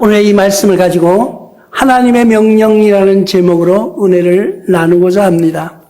오늘 이 말씀을 가지고 하나님의 명령이라는 제목으로 은혜를 나누고자 합니다.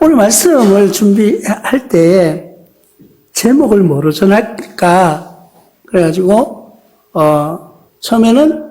오늘 말씀을 준비할 때 제목을 뭐로 전할까? 그래가지고, 어, 처음에는,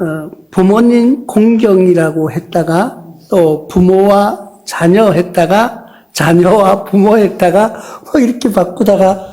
어, 부모님 공경이라고 했다가, 또 부모와 자녀 했다가, 자녀와 부모 했다가, 뭐 이렇게 바꾸다가,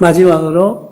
마지막으로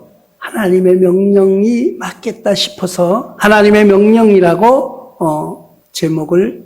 하나님의 명령이 맞겠다 싶어서 하나님의 명령이라고 어, 제목을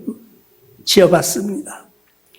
지어봤습니다.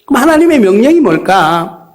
그럼 하나님의 명령이 뭘까?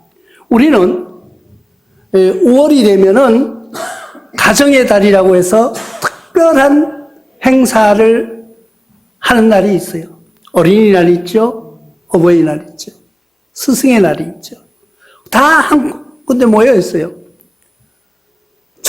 우리는 5월이 되면은 가정의 달이라고 해서 특별한 행사를 하는 날이 있어요. 어린이날 있죠. 어버이날 있죠. 스승의 날이 있죠. 다 한 군데 모여 있어요.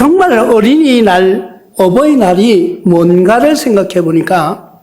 정말 어린이날, 어버이날이 뭔가를 생각해 보니까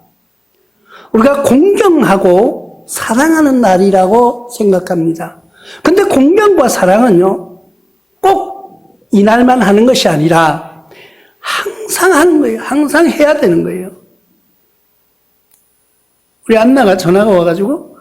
우리가 공경하고 사랑하는 날이라고 생각합니다. 근데 공경과 사랑은요, 꼭 이 날만 하는 것이 아니라 항상 하는 거예요. 항상 해야 되는 거예요. 우리 안나가 전화가 와가지고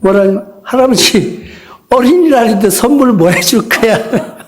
뭐라 하냐면, 할아버지, 어린이날인데 선물 뭐 해줄 거야?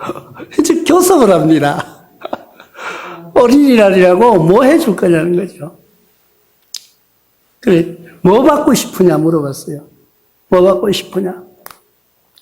이제 교섭을 합니다. 어린이날이라고 뭐 해줄 거냐는 거죠. 그래, 뭐 받고 싶으냐 물어봤어요. 뭐 받고 싶으냐?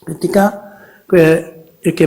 그러니까, 그, 이렇게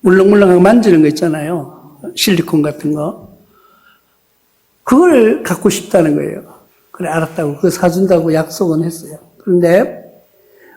물렁물렁하게 만지는 거 있잖아요. 실리콘 같은 거. 그걸 갖고 싶다는 거예요. 그래, 알았다고. 그거 사준다고 약속은 했어요. 그런데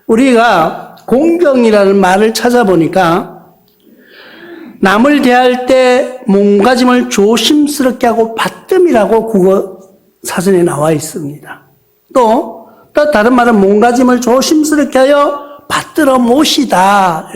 우리가 공경이라는 말을 찾아보니까 남을 대할 때 몸가짐을 조심스럽게 하고 받듦이라고 국어 사전에 나와 있습니다. 또, 또 다른 말은 몸가짐을 조심스럽게 하여 받들어 모시다.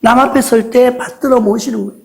남 앞에 설 때 받들어 모시는 거예요.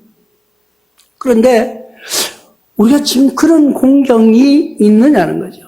그런데 우리가 지금 그런 공경이 있느냐는 거죠.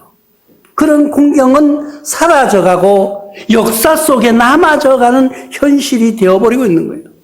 그런 공경은 사라져가고 역사 속에 남아져가는 현실이 되어버리고 있는 거예요.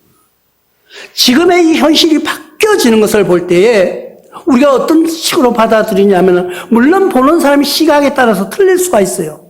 지금의 이 현실이 바뀌어지는 것을 볼 때에 우리가 어떤 식으로 받아들이냐면 물론 보는 사람의 시각에 따라서 틀릴 수가 있어요.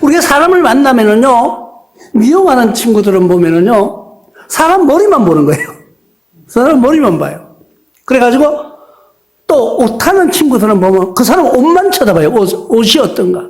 우리가 사람을 만나면은요 미용하는 친구들은 보면은요 사람 머리만 보는 거예요. 사람 머리만 봐요. 그래가지고 또 옷하는 친구들은 보면 그 사람 옷만 쳐다봐요. 옷, 옷이 어떤가.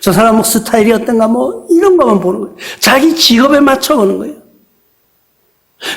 저 사람 뭐 스타일이 어떤가 뭐 이런 것만 보는 거예요. 자기 직업에 맞춰 보는 거예요.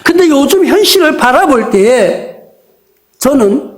근데 요즘 현실을 바라볼 때에 저는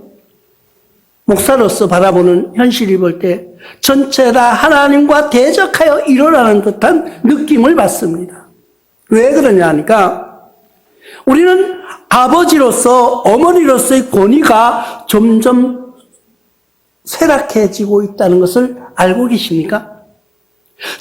목사로서 바라보는 현실을 볼 때 전체 다 하나님과 대적하여 일어나는 듯한 느낌을 받습니다. 왜 그러냐 하니까 우리는 아버지로서 어머니로서의 권위가 점점 쇠락해지고 있다는 것을 알고 계십니까?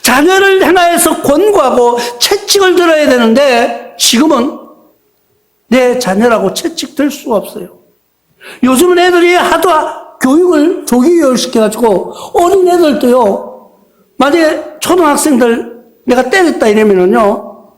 자녀를 향하여서 권고하고 채찍을 들어야 되는데 지금은 내 자녀라고 채찍들 수가 없어요. 요즘은 애들이 하도 교육을 조기 교육을 시켜가지고 어린 애들도요. 만약에 초등학생들 내가 때렸다 이러면은요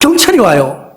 경찰이 와요.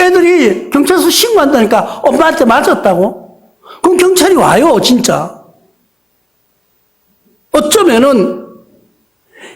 애들이 경찰서 신고한다니까 엄마한테 맞았다고? 그럼 경찰이 와요, 진짜. 어쩌면은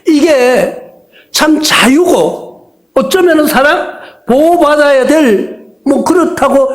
이게 참 자유고 어쩌면은 사람 보호받아야 될 뭐 그렇다고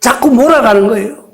자꾸 몰아가는 거예요.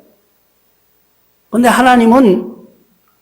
근데 하나님은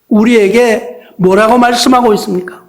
우리에게 뭐라고 말씀하고 있습니까?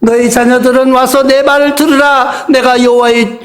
너희 자녀들은 와서 내 말을 들으라. 내가 여호와의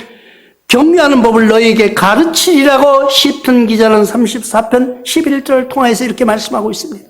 경유하는 법을 너희에게 가르치리라고 시편 기자는 34편 11절을 통해서 이렇게 말씀하고 있습니다.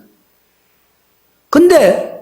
근데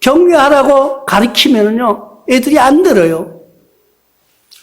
경유하라고 가르치면요 애들이 안 들어요.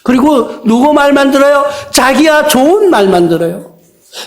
그리고 누구 말만 들어요? 자기가 좋은 말만 들어요.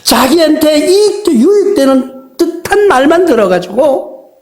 자기한테 이익도 유익되는 듯한 말만 들어가지고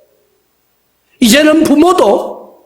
이제는 부모도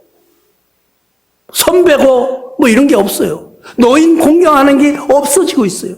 선배고 뭐 이런 게 없어요. 노인 공경하는 게 없어지고 있어요.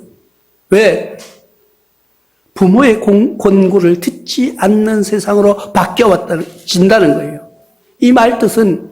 왜? 부모의 공, 권고를 듣지 않는 세상으로 바뀌어 왔다진다는 거예요. 이 말 뜻은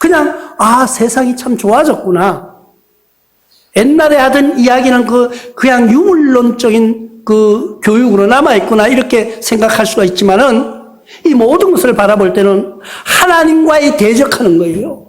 그냥 아 세상이 참 좋아졌구나. 옛날에 하던 이야기는 그, 그냥 유물론적인 그 교육으로 남아 있구나, 이렇게 생각할 수가 있지만은, 이 모든 것을 바라볼 때는 하나님과의 대적하는 거예요.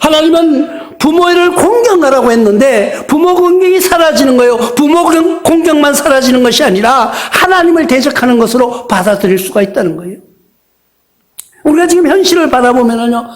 하나님은 부모를 공경하라고 했는데 부모 공경이 사라지는 거예요. 부모 공경만 사라지는 것이 아니라 하나님을 대적하는 것으로 받아들일 수가 있다는 거예요. 우리가 지금 현실을 바라보면요.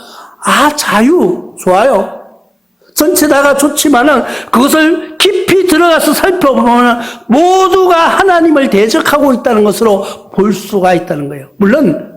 아, 자유. 좋아요. 전체 다가 좋지만은 그것을 깊이 들어가서 살펴보면 모두가 하나님을 대적하고 있다는 것으로 볼 수가 있다는 거예요. 물론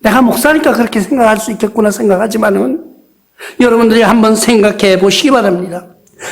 내가 목사니까 그렇게 생각할 수 있겠구나 생각하지만은 여러분들이 한번 생각해 보시기 바랍니다.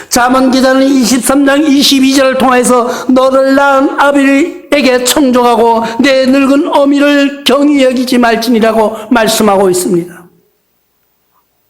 자문 기자는 23장 22절을 통해서 너를 낳은 아비에게 청종하고 내 늙은 어미를 경히 여기지 말지니라고 말씀하고 있습니다.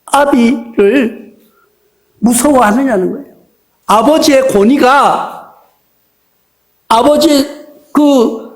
아비를 무서워하느냐는 거예요. 아버지의 권위가 아버지의 그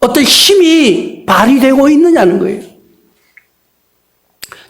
어떤 힘이 발휘되고 있느냐는 거예요.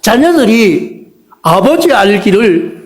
자녀들이 아버지 알기를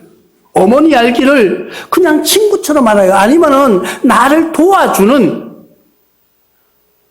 어머니 알기를 그냥 친구처럼 알아요. 아니면은 나를 도와주는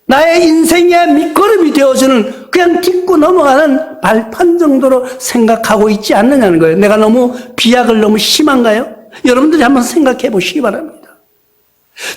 나의 인생의 밑거름이 되어주는 그냥 딛고 넘어가는 발판 정도로 생각하고 있지 않느냐는 거예요. 내가 너무 비약을 너무 심한가요? 여러분들이 한번 생각해 보시기 바랍니다.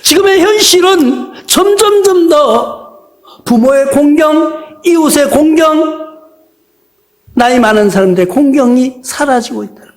지금의 현실은 점점점 더 부모의 공경, 이웃의 공경, 나이 많은 사람들의 공경이 사라지고 거예요.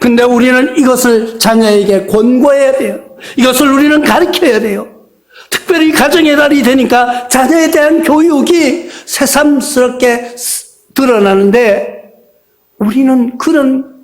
근데 우리는 이것을 자녀에게 권고해야 돼요. 이것을 우리는 가르쳐야 돼요. 특별히 가정의 달이 되니까 자녀에 대한 교육이 새삼스럽게 드러나는데 우리는 그런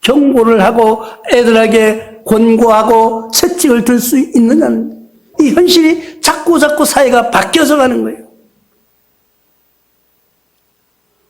경고를 하고 애들에게 권고하고 채찍을 들 수 있느냐는 이 현실이 자꾸 자꾸 사회가 바뀌어져 가는 거예요.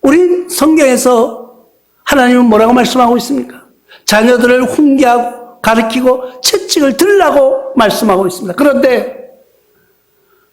우리 성경에서 하나님은 뭐라고 말씀하고 있습니까? 자녀들을 훈계하고 가르치고 채찍을 들라고 말씀하고 있습니다. 그런데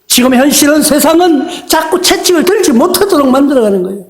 지금 현실은 세상은 자꾸 채찍을 들지 못하도록 만들어가는 거예요.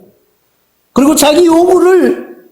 그리고 자기 요구를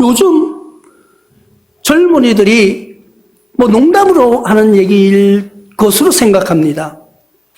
요즘 젊은이들이 뭐 농담으로 하는 얘기일 것으로 생각합니다.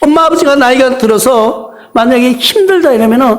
엄마 아버지가 나이가 들어서 만약에 힘들다 이러면은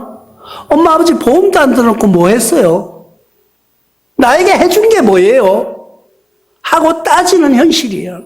엄마 아버지 보험도 안 들어놓고 뭐 했어요? 나에게 해준 게 뭐예요? 하고 따지는 현실이에요.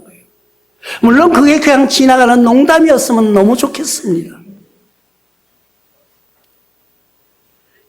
물론 그게 그냥 지나가는 농담이었으면 너무 좋겠습니다.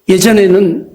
예전에는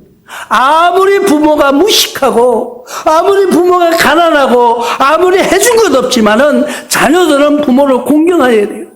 아무리 부모가 무식하고 아무리 부모가 가난하고 아무리 해준 것 없지만은 자녀들은 부모를 공경해야 돼요.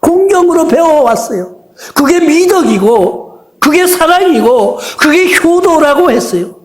공경으로 배워왔어요. 그게 미덕이고 그게 사랑이고 그게 효도라고 했어요.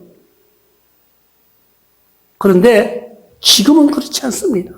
그런데 지금은 그렇지 않습니다.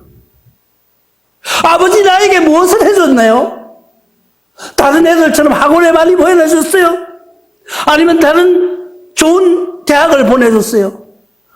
아버지 나에게 무엇을 해줬나요? 다른 애들처럼 학원에 많이 보내줬어요? 아니면 다른 좋은 대학을 보내줬어요?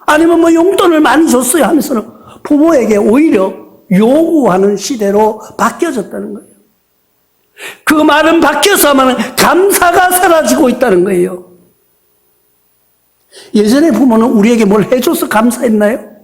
아니면 뭐 용돈을 많이 줬어요? 하면서는 부모에게 오히려 요구하는 시대로 바뀌어졌다는 거예요. 그 말은 바뀌어서만 감사가 사라지고 있다는 거예요. 예전에 부모는 우리에게 뭘 해줘서 감사했나요?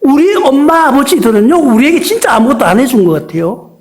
우리 엄마 아버지들은요, 우리에게 진짜 아무것도 안 해준 것 같아요.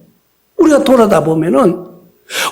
우리가 돌아다 보면은,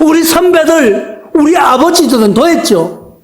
우리 선배들, 우리 아버지들은 더 했죠.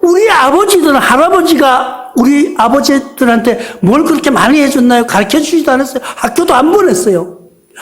우리 아버지들은 할아버지가 우리 아버지들한테 뭘 그렇게 많이 해줬나요? 가르쳐 주지도 않았어요. 학교도 안 보냈어요.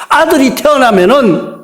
아들이 태어나면은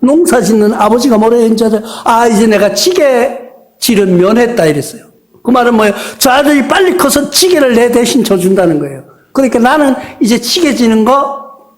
농사 짓는 아버지가 했는지 알아요? 아, 이제 내가 찌개 질은 면했다 이랬어요. 그 말은 뭐예요? 저 아들이 빨리 커서 찌개를 내 대신 져준다는 거예요. 그러니까 나는 이제 찌개 지는 거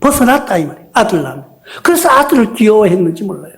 벗어났다 이 말이에요. 아들 낳으면. 그래서 아들을 귀여워했는지 몰라요.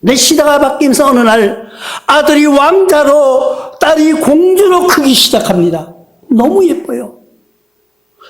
내 시대가 바뀌면서 어느 날 아들이 왕자로 딸이 공주로 크기 시작합니다. 너무 예뻐요.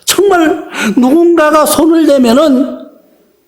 정말 누군가가 손을 대면은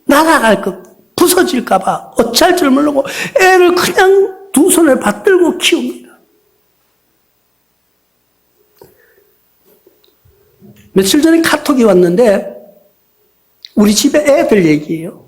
날아갈 것, 부서질까봐 어찌할 줄 모르고 애를 그냥 두 손을 받들고 키웁니다. 며칠 전에 카톡이 왔는데 우리 집에 애들 얘기예요.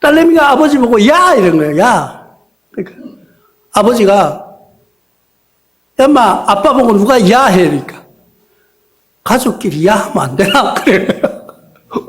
딸내미가 아버지 보고 야 이런 거예요. 야. 그러니까 아버지가 엄마, 아빠 보고 누가 야 해? 그러니까. 가족끼리 야 하면 안 되나? 그래요.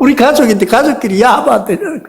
우리 가족인데 가족끼리 야하면 안 되냐는.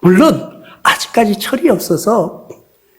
물론, 아직까지 철이 없어서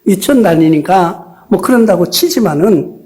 유치원 다니니까 뭐 그런다고 치지만은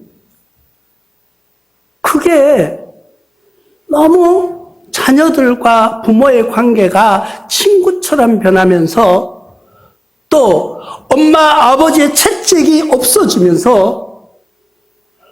그게 너무 자녀들과 부모의 관계가 친구처럼 변하면서 또 엄마, 아버지의 채찍이 없어지면서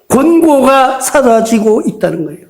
권고가 사라지고 있다는 거예요.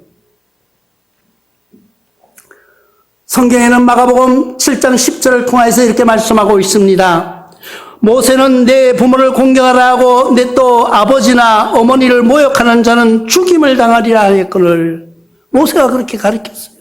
성경에는 마가복음 7장 10절을 통해서 이렇게 말씀하고 있습니다. 모세는 내 부모를 공경하라 하고 내 또 아버지나 어머니를 모욕하는 자는 죽임을 당하리라 하였거늘 모세가 그렇게 가르쳤어요.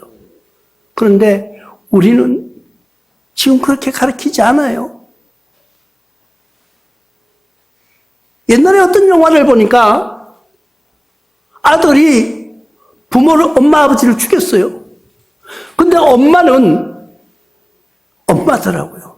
그런데 우리는 지금 그렇게 가르치지 않아요. 옛날에 어떤 영화를 보니까 아들이 부모를, 엄마, 아버지를 죽였어요. 근데 엄마는 엄마더라고요.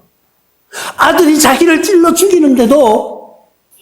아들이 자기를 찔러 죽이는데도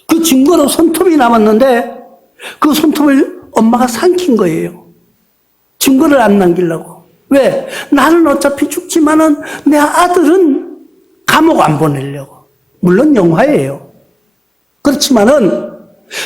그 증거로 손톱이 남았는데 그 손톱을 엄마가 삼킨 거예요. 증거를 안 남기려고. 왜? 나는 어차피 죽지만은 내 아들은 감옥 안 보내려고. 물론 영화예요. 그렇지만은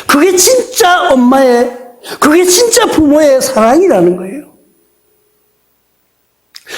그게 진짜 엄마의, 그게 진짜 부모의 사랑이라는 거예요.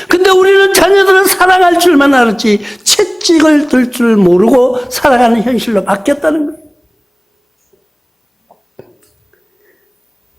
근데 우리는 자녀들을 사랑할 줄만 알았지 채찍을 들 줄 모르고 살아가는 현실로 바뀌었다는 거예요.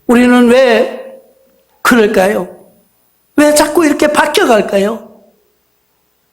우리는 왜 그럴까요? 왜 자꾸 이렇게 바뀌어갈까요?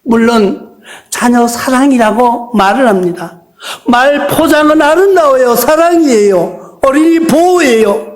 물론 자녀 사랑이라고 말을 합니다. 말 포장은 아름다워요. 사랑이에요. 어린이 보호예요.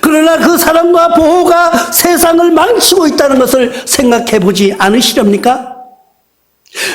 그러나 그 사랑과 보호가 세상을 망치고 있다는 것을 생각해 보지 않으시렵니까?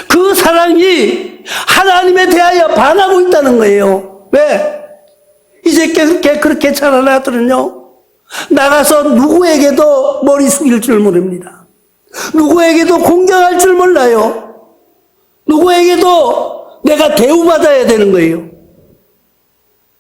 그 사랑이 하나님에 대하여 반하고 있다는 거예요. 왜? 이제 그렇게, 그렇게 자란 아들은요, 나가서 누구에게도 머리 숙일 줄 모릅니다. 누구에게도 공경할 줄 몰라요. 누구에게도 내가 대우받아야 되는 거예요.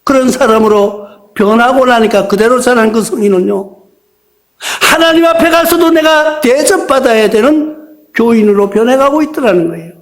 그런 사람으로 변하고 나니까 그대로 자란 그 성인은요, 하나님 앞에 가서도 내가 대접받아야 되는 교인으로 변해가고 있더라는 거예요.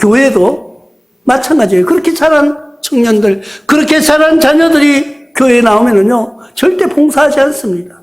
교회도 마찬가지예요. 그렇게 자란 청년들, 그렇게 자란 자녀들이 교회에 나오면은요, 절대 봉사하지 않습니다.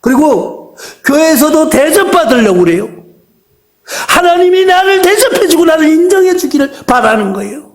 그리고 교회에서도 대접받으려고 그래요. 하나님이 나를 대접해주고 나를 인정해주기를 바라는 거예요.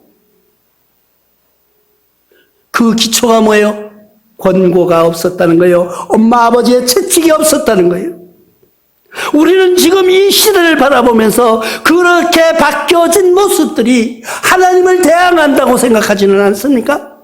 그 기초가 뭐예요? 권고가 없었다는 거예요. 엄마 아버지의 채찍이 없었다는 거예요. 우리는 지금 이 시대를 바라보면서 그렇게 바뀌어진 모습들이 하나님을 대항한다고 생각하지는 않습니까?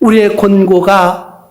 우리의 권고가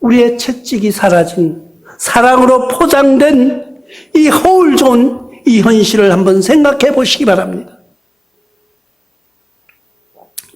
우리의 채찍이 사라진 사랑으로 포장된 이 허울 좋은 이 현실을 한번 생각해 보시기 바랍니다.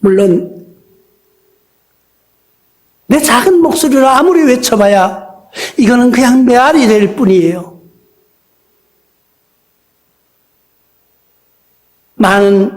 물론 내 작은 목소리로 아무리 외쳐봐야 이거는 그냥 메아리 될 뿐이에요. 많은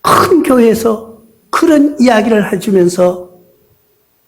큰 교회에서 그런 이야기를 해주면서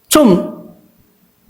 좀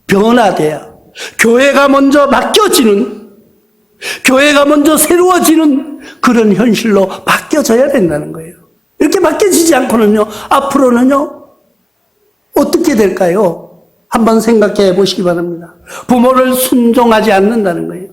변화돼야 교회가 먼저 맡겨지는 교회가 먼저 새로워지는 그런 현실로 바뀌어져야 된다는 거예요. 이렇게 바뀌어지지 않고는요, 앞으로는요, 어떻게 될까요? 한번 생각해 보시기 바랍니다. 부모를 순종하지 않는다는 거예요.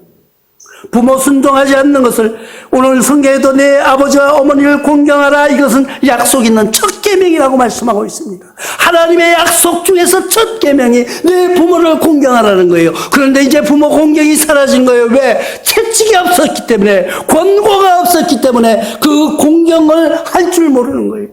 부모 순종하지 않는 것을 오늘 성경에도 내 아버지와 어머니를 공경하라 이것은 약속 있는 첫 계명이라고 말씀하고 있습니다. 하나님의 약속 중에서 첫 계명이 내 부모를 공경하라는 거예요. 그런데 이제 부모 공경이 사라진 거예요. 왜? 채찍이 없었기 때문에 권고가 없었기 때문에 그 공경을 할 줄 모르는 거예요.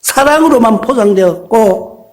사랑으로만 포장되었고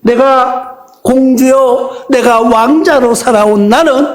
내가 공주요 내가 왕자로 살아온 나는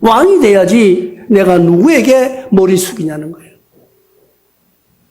왕이 돼야지 내가 누구에게 머리 숙이냐는 거예요.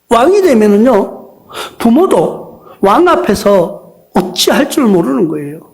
왕이 되면은요, 부모도 왕 앞에서 어찌할 줄 모르는 거예요.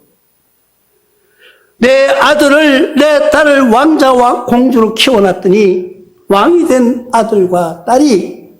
내 아들을, 내 딸을 왕자와 공주로 키워놨더니 왕이 된 아들과 딸이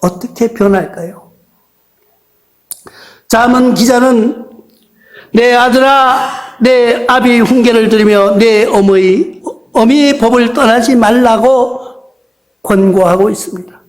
어떻게 변할까요? 자문 기자는 내 아들아, 내 아비 훈계를 들으며 내 어머니, 어미의 법을 떠나지 말라고 권고하고 있습니다.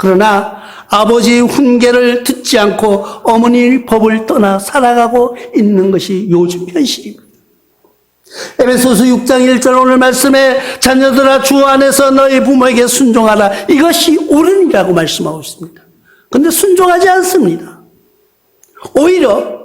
그러나 아버지의 훈계를 듣지 않고 어머니의 법을 떠나 살아가고 있는 것이 요즘 현실입니다. 에베소서 6장 1절 오늘 말씀에 자녀들아 주 안에서 너희 부모에게 순종하라 이것이 옳으니라고 말씀하고 있습니다. 근데 순종하지 않습니다. 오히려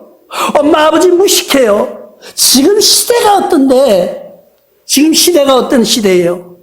엄마 아버지 무식해요. 지금 시대가 어떤데 지금 시대가 어떤 시대예요?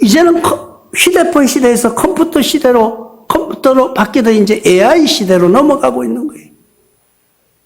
이제는 커- 휴대폰 시대에서 컴퓨터 시대로 컴퓨터로 바뀌다 이제 AI 시대로 넘어가고 있는 거예요.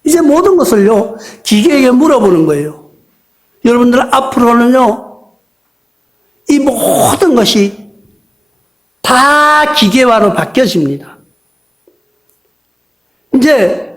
이제 모든 것을요 기계에게 물어보는 거예요. 여러분들 앞으로는요 이 모든 것이 다 기계화로 바뀌어집니다. 이제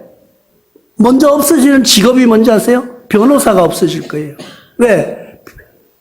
먼저 없어지는 직업이 뭔지 아세요? 변호사가 없어질 거예요. 왜?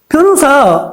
변호사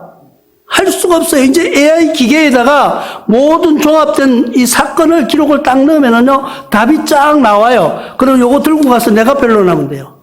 할 수가 없어요. 이제 AI 기계에다가 모든 종합된 이 사건을 기록을 딱 넣으면은요, 답이 쫙 나와요. 그럼 요거 들고 가서 내가 변론하면 돼요.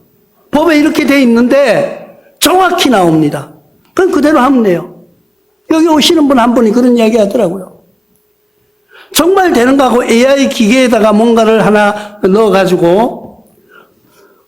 법에 이렇게 돼 있는데 정확히 나옵니다. 그럼 그대로 하면 돼요. 여기 오시는 분 한 분이 그런 이야기 하더라고요. 정말 되는가 하고 AI 기계에다가 뭔가를 하나 넣어가지고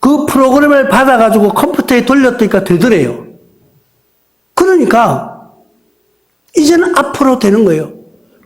그 프로그램을 받아가지고 컴퓨터에 돌렸더니까 되더래요. 그러니까 이제는 앞으로 되는 거예요.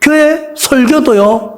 교회 설교도요.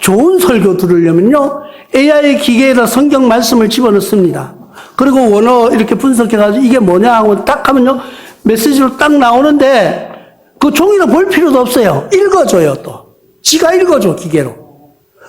좋은 설교 들으려면요. AI 기계에다 성경 말씀을 집어넣습니다. 그리고 원어 이렇게 분석해가지고 이게 뭐냐 하고 딱 하면요. 메시지로 딱 나오는데 그 종이로 볼 필요도 없어요. 읽어줘요 또. 지가 읽어줘 기계로.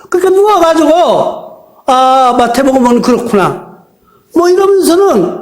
그러니까 누워가지고 아 마태복음은 그렇구나. 뭐 이러면서는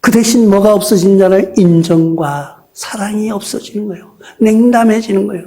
그 대신 뭐가 없어진다는 인정과 사랑이 없어지는 거예요. 냉담해지는 거예요.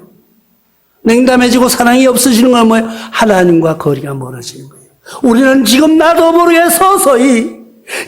냉담해지고 사랑이 없어지는 건 뭐예요? 하나님과 거리가 멀어지는 거예요. 우리는 지금 나도 모르게 서서히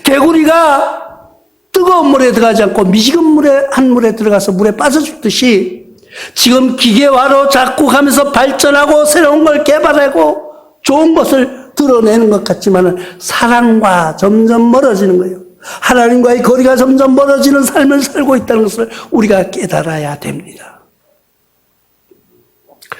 개구리가 뜨거운 물에 들어가지 않고 미지근 물에 한 물에 들어가서 물에 빠져 죽듯이 지금 기계화로 자꾸 가면서 발전하고 새로운 걸 개발하고 좋은 것을 드러내는 것 같지만 사랑과 점점 멀어지는 거예요. 하나님과의 거리가 점점 멀어지는 삶을 살고 있다는 것을 우리가 깨달아야 됩니다.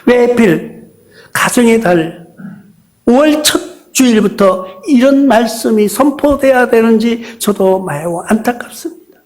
왜 하필 가정의 달 5월 첫 주일부터 이런 말씀이 선포돼야 되는지 저도 매우 안타깝습니다.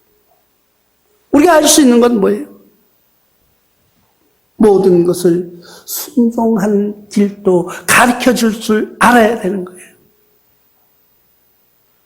우리가 알 수 있는 건 뭐예요? 모든 것을 순종한 길도 가르쳐 줄 줄 알아야 되는 거예요.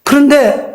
그런데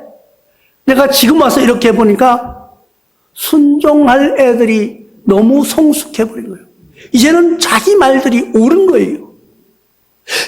내가 지금 와서 이렇게 보니까 순종할 애들이 너무 성숙해 버린 거예요. 이제는 자기 말들이 옳은 거예요.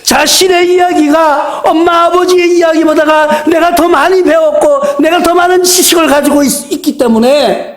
자신의 이야기가 엄마 아버지의 이야기보다가 내가 더 많이 배웠고 내가 더 많은 지식을 가지고 있, 있기 때문에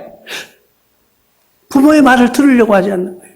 부모의 말을 들으려고 하지 않는 거예요.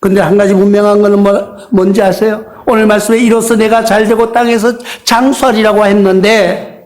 근데 한 가지 분명한 거는 뭐, 뭔지 아세요? 오늘 말씀에 이로써 내가 잘 되고 땅에서 장수하리라고 했는데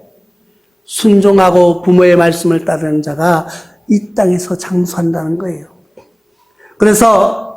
순종하고 부모의 말씀을 따르는 자가 이 땅에서 장수한다는 거예요. 그래서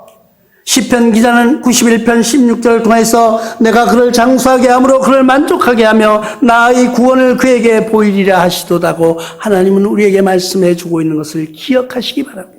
시편 기자는 91편 16절을 통해서 내가 그를 장수하게 함으로 그를 만족하게 하며 나의 구원을 그에게 보이리라 하시도다고 하나님은 우리에게 말씀해 주고 있는 것을 기억하시기 바랍니다.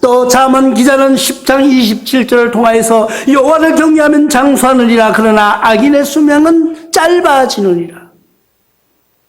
또 잠언 기자는 10장 27절을 통하여서 여호와를 경외하면 장수하느니라 그러나 악인의 수명은 짧아지느니라.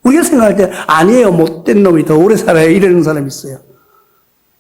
우리가 생각할 때 아니에요 못된 놈이 더 오래 살아요 이러는 사람이 있어요.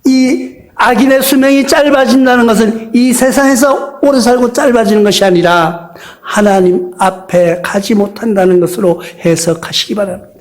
이 악인의 수명이 짧아진다는 것은 이 세상에서 오래 살고 짧아지는 것이 아니라 하나님 앞에 가지 못한다는 것으로 해석하시기 바랍니다.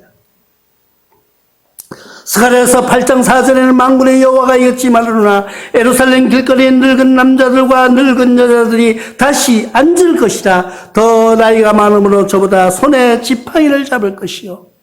스가랴서 8장 4절에는 망군의 여호와가 이겼지만으로나 에루살렘 길거리에 늙은 남자들과 늙은 여자들이 다시 앉을 것이라 더 나이가 많으므로 저보다 손에 지팡이를 잡을 것이요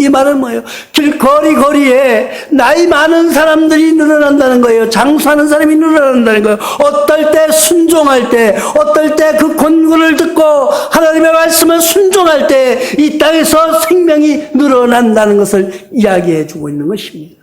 이 말은 뭐예요? 길거리 거리에 나이 많은 사람들이 늘어난다는 거예요. 장수하는 사람이 늘어난다는 거예요. 어떨 때 순종할 때, 어떨 때 그 권고를 듣고 하나님의 말씀을 순종할 때 이 땅에서 생명이 늘어난다는 것을 이야기해 주고 있는 것입니다.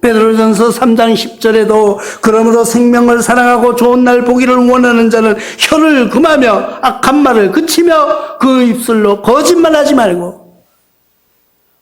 베드로전서 3장 10절에도 그러므로 생명을 사랑하고 좋은 날 보기를 원하는 자는 혀를 금하며 악한 말을 그치며 그 입술로 거짓말하지 말고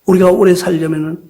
우리가 오래 살려면은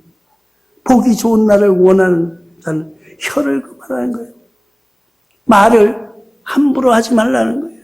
보기 좋은 날을 원하는 자는 혀를 금하라는 거예요. 말을 함부로 하지 말라는 거예요.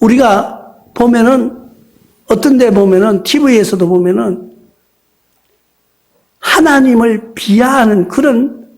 우리가 보면은 어떤 데 보면은 TV에서도 보면은 하나님을 비하하는 그런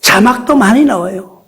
자막도 많이 나와요.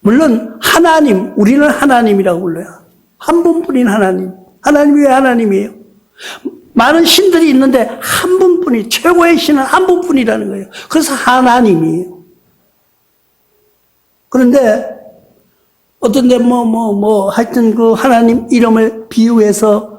물론 하나님, 우리는 하나님이라고 불러요. 한 분뿐인 하나님. 하나님이 왜 하나님이에요? 많은 신들이 있는데 한 분뿐이 최고의 신은 한 분뿐이라는 거예요. 그래서 하나님이에요. 그런데 어떤데 뭐 뭐뭐 하여튼 그 하나님 이름을 비유해서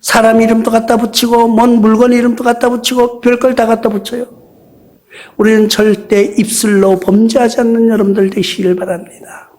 사람 이름도 갖다 붙이고 먼 물건 이름도 갖다 붙이고 별걸 다 갖다 붙여요. 우리는 절대 입술로 범죄하지 않는 여러분들 되시길 바랍니다.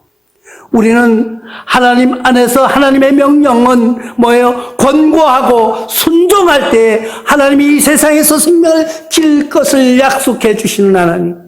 우리는 하나님 안에서 하나님의 명령은 뭐예요? 권고하고 순종할 때 하나님이 이 세상에서 생명을 길 것을 약속해 주시는 하나님.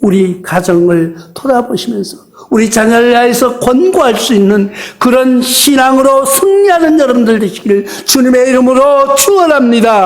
우리 가정을 돌아보시면서 우리 자녀를 위해서 권고할 수 있는 그런 신앙으로 승리하는 여러분들 되시기를 주님의 이름으로 축원합니다.